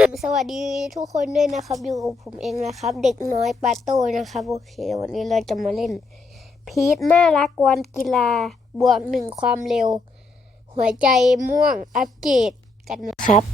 สวัสดีทุกคนด้วยนะครับ อยู่กับผมเองนะครับ เด็กน้อยปาโต้นะครับ โอเค วันนี้เราจะมาเล่น พีทน่ารักวันกีฬาบวกหนึ่งความเร็ว หัวใจม่วงอัปเกรดกันนะครับ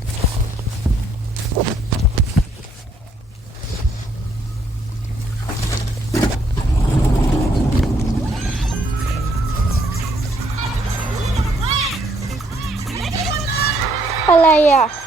อะไรอะ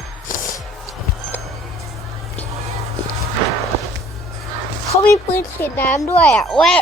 เขามีปืนฉีดน้ำด้วยอะเว้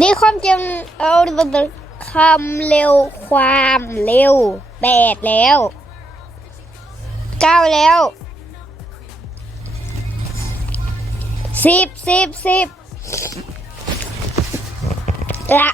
นี่ความจำเอาคำเร็วความเร็วแปดแล้วเก้าแล้วสิบสิบสิบละ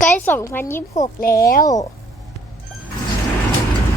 ใกล้สองพันยี่สิบหกแล้ว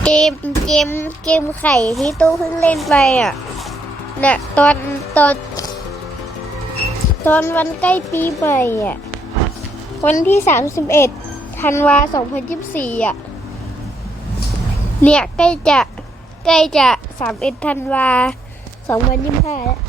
เกมเกมเกมไข่ที่ตู้เพิ่งเล่นไปอะน่ะตอนตอน ตอนวันใกล้ปีใหม่อะ วันที่สามสิบเอ็ดธันวาสองพันยี่สิบสี่อะ เนี่ย ใกล้จะใกล้จะสามเอ็ดธันวาสองพันยี่สิบห้าแล้ว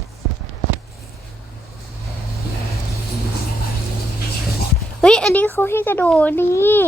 เฮ้ย อันนี้เขาให้กระโดดนี่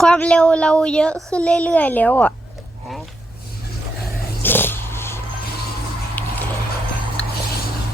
ความเร็วเราเยอะขึ้นเรื่อยๆแล้วอะ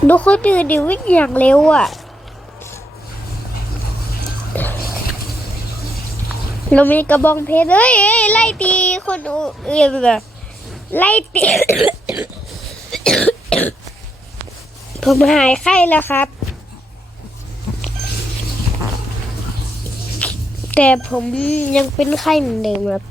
ดูคนอื่นดิวิ่งอย่างเร็วอะ เรามีกระบองเพชรเอ้ยไล่ตีคนอื่นแบบไล่ตีผมหายไข้แล้วครับ แต่ผมยังเป็นไข้เหมือนเดิมครับ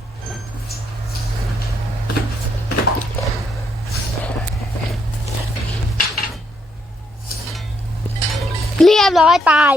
เรียบร้อยตาย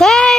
เฮ้ย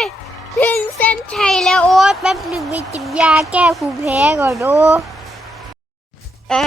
ถึงเส้นชัยแล้วโอ๊ตแป๊บหนึ่งไปกินยาแก้ภูมิแพ้ก่อนโอ้อ่า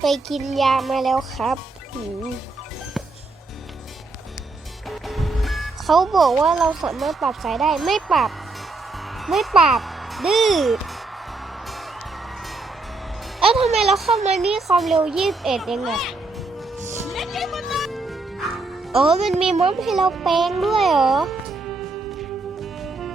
ไปกินยามาแล้วครับ เขาบอกว่าเราสามารถปรับสายได้ไม่ปรับ ไม่ปรับ ดื้อเอ้าทำไมเราเข้ามานี่ความเร็ว 21เองอะโอ้มันมีม็อบให้เราแปลงด้วยเหรอ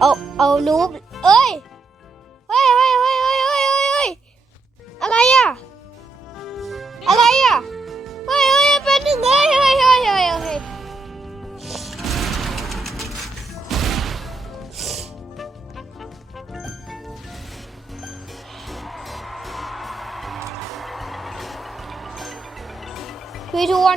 เอา เอานูบเอ้ย เฮ้ยเฮ้ยเฮ้ย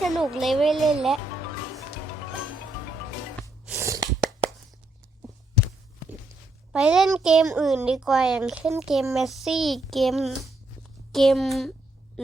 สนุกเลยไม่เล่นแล้วไปเล่นเกมอื่นดีกว่าอย่างเช่นเกมเมสซี่เกมเกม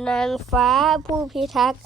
นางฟ้าผู้พิทักษ์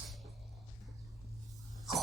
โค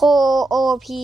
โอพี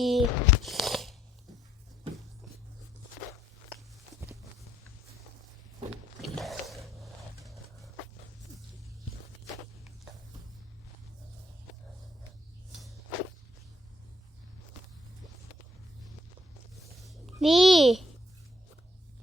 นี่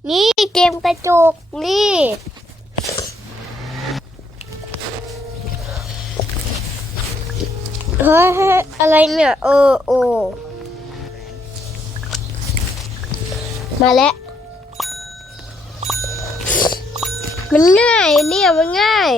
นี่เกมกระจก นี่ เฮ้ยอะไรเนี่ย เออ โอ มาแล้ว มันง่ายเนี่ยมันง่าย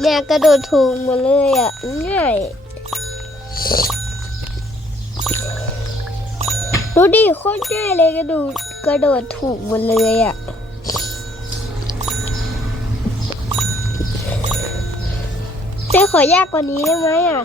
เนี่ยกระโดดถูกหมดเลยอะ ง่าย ดูดิโคตรง่ายเลยกระโดดกระโดดถูกหมดเลยอะจะขอยากกว่านี้ได้ไหมอะ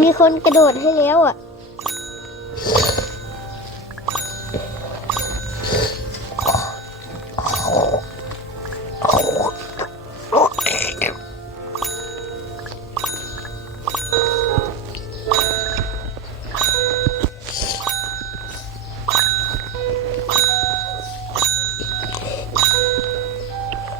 มีคนกระโดดให้แล้วอะ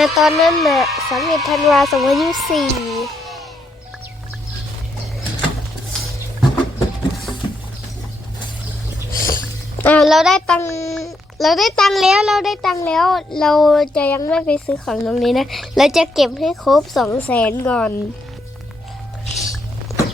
ในตอนนั้นน่ะสามเอ็ดธันวาสองพันยี่สิบสี่อ่าเราได้ตังเราได้ตังแล้วเราได้ตังแล้ว เราจะยังไม่ไปซื้อของตรงนี้นะ เราจะเก็บให้ครบสองแสนก่อน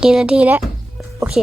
กี่นาทีแล้ว โอเค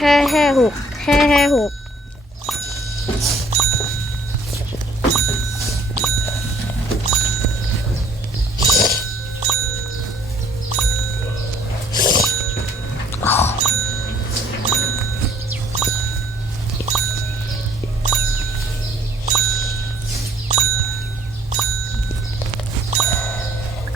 ห้าห้าหกห้าห้าหก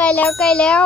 ใกล้แล้วใกล้แล้ว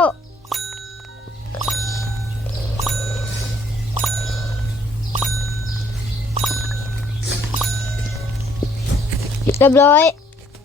เรียบร้อย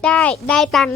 ได้ได้ตัง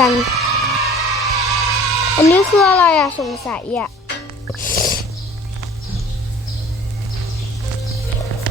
ตังอันนี้คืออะไรอะสงสัยอะ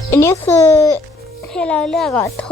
อันนี้คือให้เราเลือกอะโท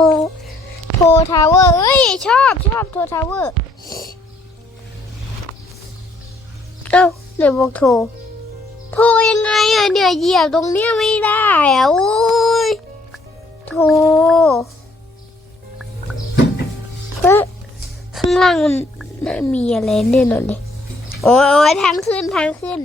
โททาวเวอร์เอ้ยชอบชอบโททาวเวอร์ เอ้าเดี๋ยวบอกโทร โทรยังไงอะเนี่ยเหยียบตรงเนี้ยไม่ได้อะโอ้ยโทรเฮ้ยข้างล่างมันน่ามีอะไรแน่นอนเลยโอ้ยทางขึ้นทางขึ้น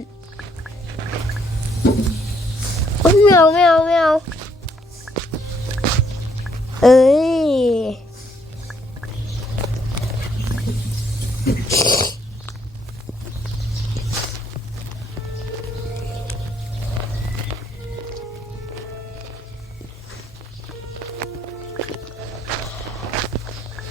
โอ้ยไม่เอาไม่เอาไม่เอาเอ้ย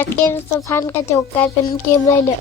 จากเกมสะพานกระจกกลายเป็นเกมอะไรเนี่ย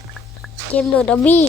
เกมโดดอบี้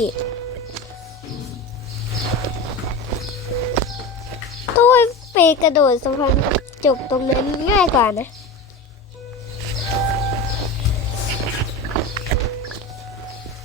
ตู้ไปกระโดดสะพานกระจกตรงนั้นง่ายกว่านะ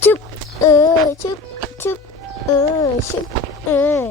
ชึบเออชึบชึบเออชึบเออ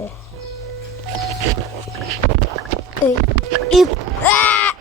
เอ้ยอึบอ้า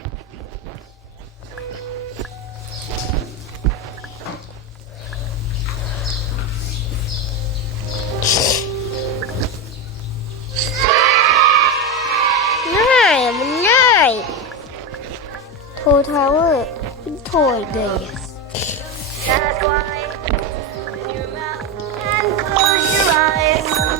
ท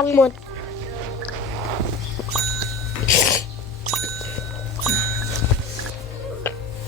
ตังหมด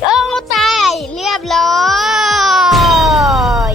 โอ้ตายเรียบร้อย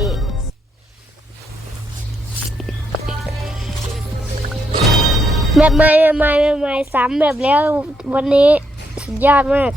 แบบใหม่แบบใหม่แบบใหม่ซ้ำแบบแล้ววันนี้สุดยอดมาก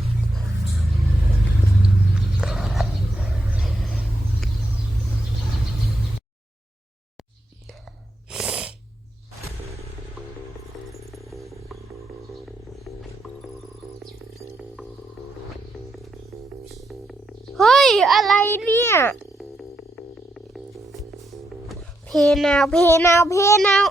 เพนาวเพนาวเพนาว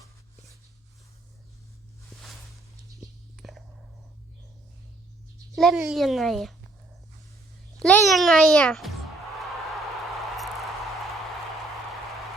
เล่นยังไง เล่นยังไงอะ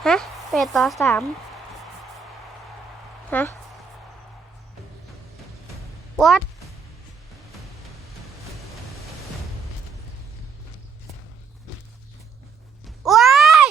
ฮะแปดต่อสามฮะ what ว้าย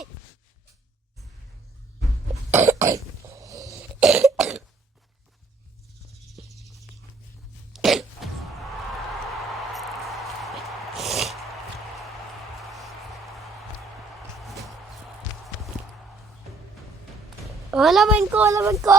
เออแล้วมันโกแล้วมันโก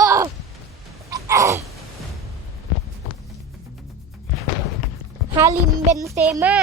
ฮาริมเบนเซม่า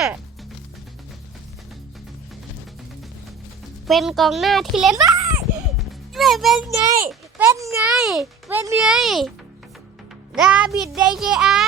เป็นกองหน้าที่เล่นได้ไม่เป็นไง เป็นไง เป็นไง ดาบิดเดเกอา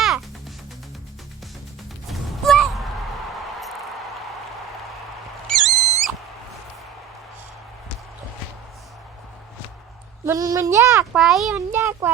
มันมันยากไป มันยากไป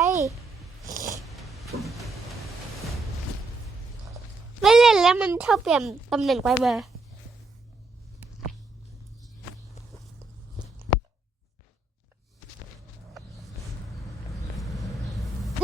ไม่เล่นแล้วมันชอบเปลี่ยนตำแหน่งไปมา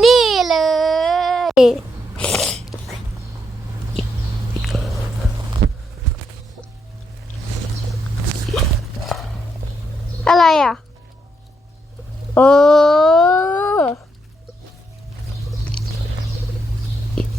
นี่เลย อะไรอะ โอ้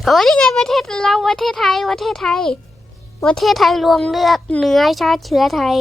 โอ้นี่ไงประเทศเราประเทศไทยประเทศไทย ประเทศไทยรวมเลือดเนื้อชาติเชื้อไทย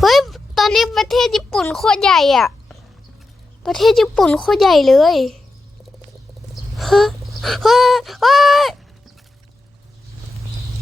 เฮ้ย ตอนนี้ประเทศญี่ปุ่นโคตรใหญ่อะ ประเทศญี่ปุ่นโคตรใหญ่เลยเฮ้ยเฮ้ยเฮ้ย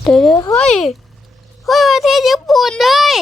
เดี๋ยวเดี๋ยวเฮ้ย เฮ้ยประเทศญี่ปุ่นเลย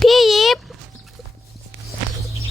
พี่ยิป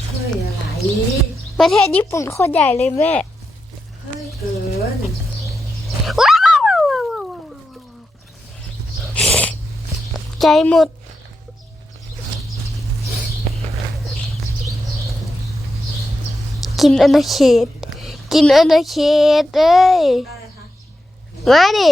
เฮ้ยอะไรประเทศญี่ปุ่นโคตรใหญ่เลยแม่เฮ้ยเกินว้าวว้าวว้าวว้าวว้าวว้าวใจหมดกินอนาเขต กินอนาเขตเอ้ยอะไรคะมาดิ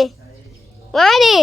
มาดิ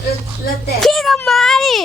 เออแล้วแต่พี่ก็มาดิ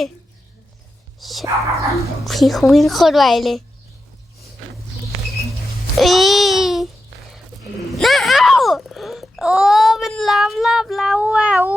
พี่เขาวิ่งโคตรไวเลยอีน่าเอาโอ้มันล้อมรอบเราอะโอ้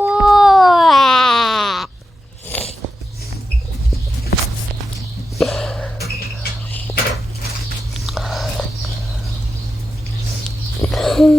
กิน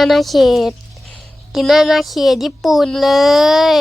อาณาเขต กินอาณาเขตญี่ปุ่นเลย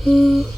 Hace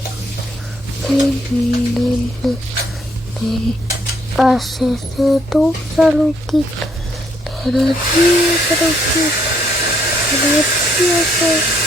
Acertou saluki, taradia, saluki, taradia, saluki.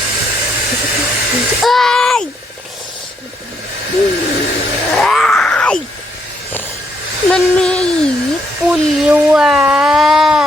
Ai! Ai! Mình olha! bùn!